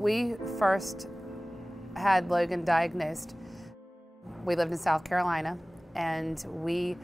we first had Logan diagnosed, we lived in South Carolina and we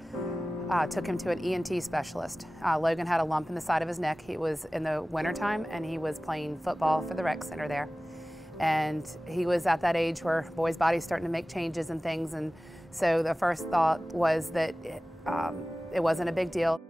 uh, took him to an ENT specialist. Uh, Logan had a lump in the side of his neck. He was in the wintertime and he was playing football for the rec center there. And he was at that age where boys' bodies starting to make changes and things. And so the first thought was that it, um, it wasn't a big deal.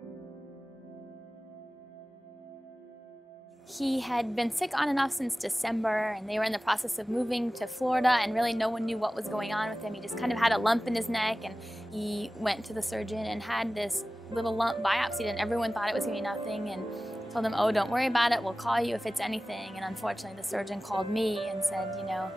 He had been sick on and off since December, and they were in the process of moving to Florida, and really no one knew what was going on with him. He just kind of had a lump in his neck, and he went to the surgeon and had this little lump biopsied, and everyone thought it was going to be nothing, and told him, oh, don't worry about it, we'll call you if it's anything. And unfortunately, the surgeon called me and said, you know,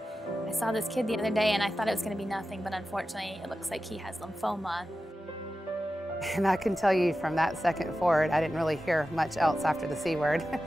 I saw this kid the other day, and I thought it was going to be nothing, but unfortunately, it looks like he has lymphoma. And I can tell you from that second forward, I didn't really hear much else after the C word.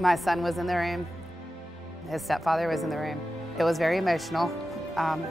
My son was in the room. His stepfather was in the room. It was very emotional. Um,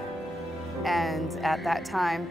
and at that time,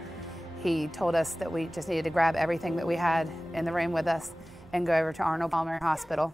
he told us that we just needed to grab everything that we had in the room with us and go over to Arnold Palmer Hospital.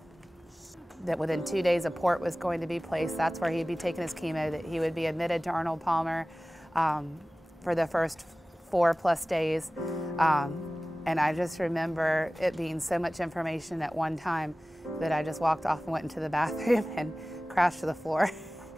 That within two days a port was going to be placed. That's where he'd be taking his chemo, that he would be admitted to Arnold Palmer um, for the first four plus days. Um, and I just remember it being so much information at one time that I just walked off and went into the bathroom and crashed to the floor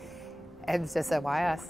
and just said, why us?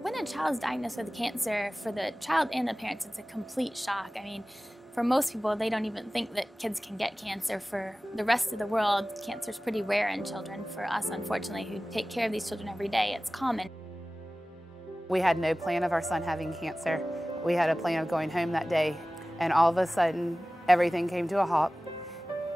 When a child is diagnosed with cancer, for the child and the parents, it's a complete shock. I mean, for most people, they don't even think that kids can get cancer. For the rest of the world, cancer is pretty rare in children. For us, unfortunately, who take care of these children every day, it's common. We had no plan of our son having cancer. We had a plan of going home that day and all of a sudden, everything came to a halt.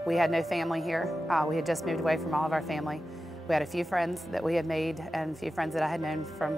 We had no family here. Uh, we had just moved away from all of our family. We had a few friends that we had made and a few friends that I had known from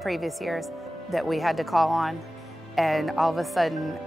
previous years that we had to call on. And all of a sudden,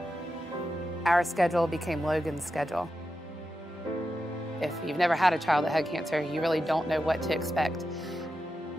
our schedule became Logan's schedule. If you've never had a child that had cancer, you really don't know what to expect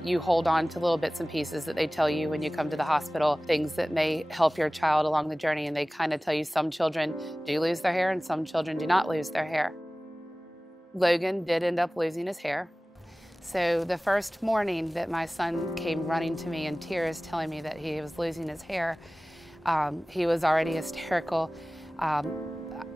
you hold on to little bits and pieces that they tell you when you come to the hospital, things that may help your child along the journey. And they kind of tell you some children do lose their hair and some children do not lose their hair. Logan did end up losing his hair. So the first morning that my son came running to me in tears telling me that he was losing his hair, um, he was already hysterical. Um,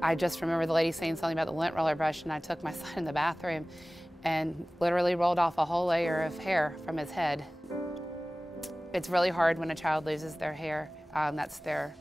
I just remember the lady saying something about the lint roller brush and I took my son in the bathroom and literally rolled off a whole layer of hair from his head. It's really hard when a child loses their hair. Um, that's their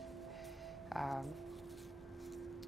um,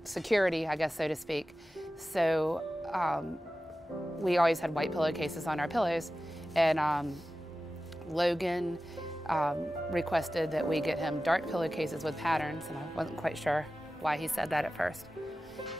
security, I guess, so to speak. So um, we always had white pillowcases on our pillows, and um, Logan um, requested that we get him dark pillowcases with patterns, and I wasn't quite sure why he said that at first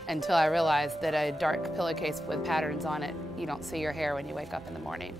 until I realized that a dark pillowcase with patterns on it, you don't see your hair when you wake up in the morning.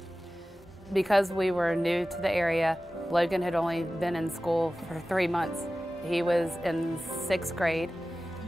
Because we were new to the area, Logan had only been in school for three months. He was in sixth grade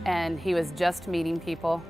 and he was just meeting people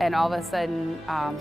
and all of a sudden um,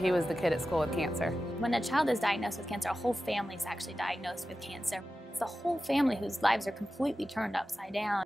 he was the kid at school with cancer. When a child is diagnosed with cancer, a whole family is actually diagnosed with cancer. It's the whole family whose lives are completely turned upside down.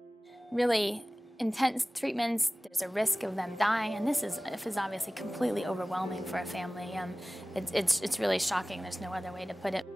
Really, intense treatments, there's a risk of them dying, and this is, is obviously completely overwhelming for a family. Um, it, it's, it's really shocking, there's no other way to put it.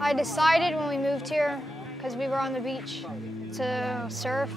I decided when we moved here, because we were on the beach, to surf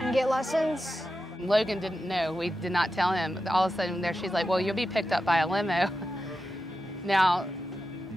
and get lessons. Logan didn't know. We did not tell him. All of a sudden, there she's like, "Well, you'll be picked up by a limo." now,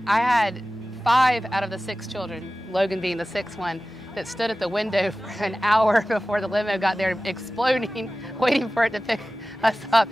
I had five out of the six children, Logan being the sixth one, that stood at the window for an hour before the limo got there, exploding, waiting for it to pick us up.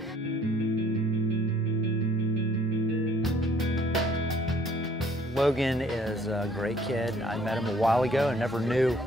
Logan is a great kid. I met him a while ago and never knew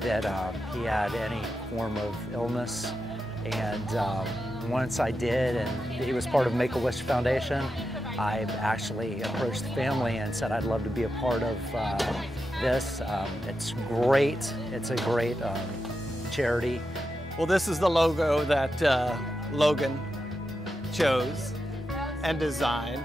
that uh, he had any form of illness. And um, once I did, and it was part of Make-A-Wish Foundation, I actually approached the family and said I'd love to be a part of uh, this. Um, it's great. It's a great um, charity. Well, this is the logo that uh, Logan chose and designed.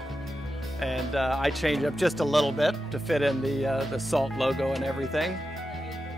And uh, I changed up just a little bit to fit in the, uh, the SALT logo and everything.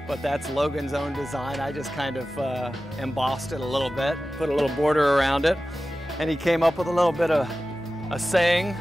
But that's Logan's own design. I just kind of uh, embossed it a little bit, put a little border around it. And he came up with a little bit of a saying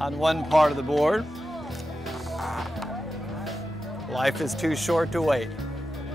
on one part of the board. Life is too short to wait.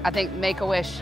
I think Make-A-Wish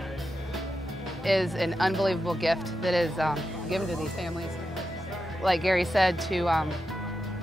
is an unbelievable gift that is um, given to these families. Like Gary said, to um,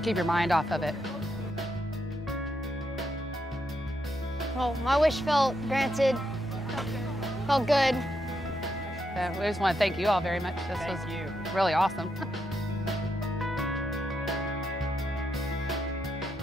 keep your mind off of it. Well, my wish felt granted, felt good. Uh, we just want to thank you all very much. This was really awesome.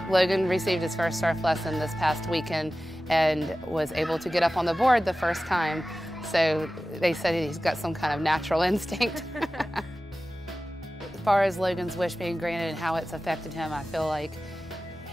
Logan received his first surf lesson this past weekend and was able to get up on the board the first time. So they said he's got some kind of natural instinct. as far as Logan's wish being granted and how it's affected him, I feel like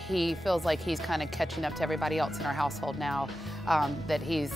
he feels like he's kind of catching up to everybody else in our household now, um, that he's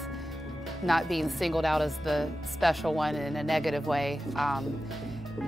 not being singled out as the special one in a negative way, um,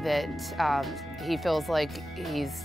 that um, he feels like he's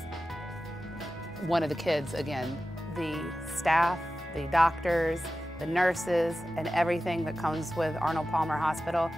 one of the kids again. The staff, the doctors, the nurses, and everything that comes with Arnold Palmer Hospital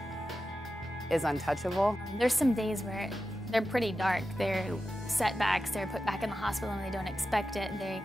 is untouchable. There's some days where they're pretty dark. They're setbacks. They're put back in the hospital and they don't expect it. They,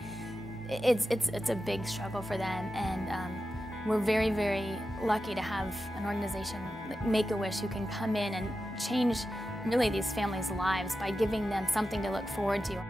it's it's it's a big struggle for them, and um, we're very very lucky to have an organization like Make a Wish who can come in and change really these families' lives by giving them something to look forward to.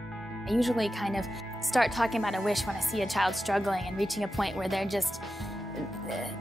I usually kind of start talking about a wish when I see a child struggling and reaching a point where they're just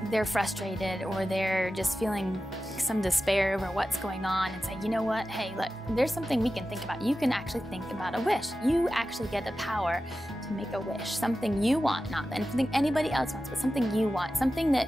they're frustrated or they're just feeling some despair over what's going on and say, you know what, hey, look, there's something we can think about. You can actually think about a wish. You actually get the power to make a wish, something you want, not something anybody else wants, but something you want, something that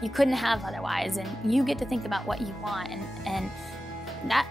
you couldn't have otherwise. And you get to think about what you want. And, and that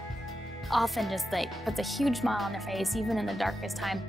often just like puts a huge smile on their face, even in the darkest time.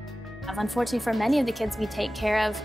Unfortunately, for many of the kids we take care of,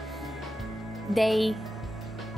they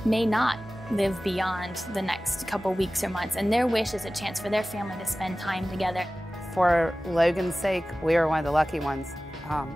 may not live beyond the next couple weeks or months, and their wish is a chance for their family to spend time together. For Logan's sake, we are one of the lucky ones. Um,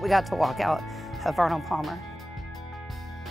we got to walk out of Arnold Palmer.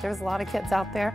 There's a lot of kids out there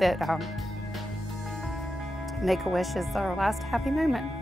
that um, Make-A-Wish is their last happy moment.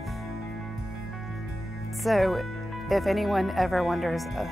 So if anyone ever wonders uh,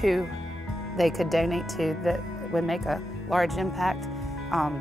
who they could donate to that would make a large impact, um,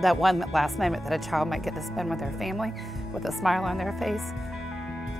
that one last moment that a child might get to spend with their family with a smile on their face,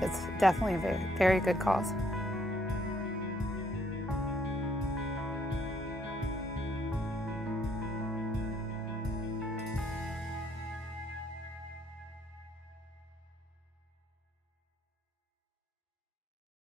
it's definitely a very, very good cause.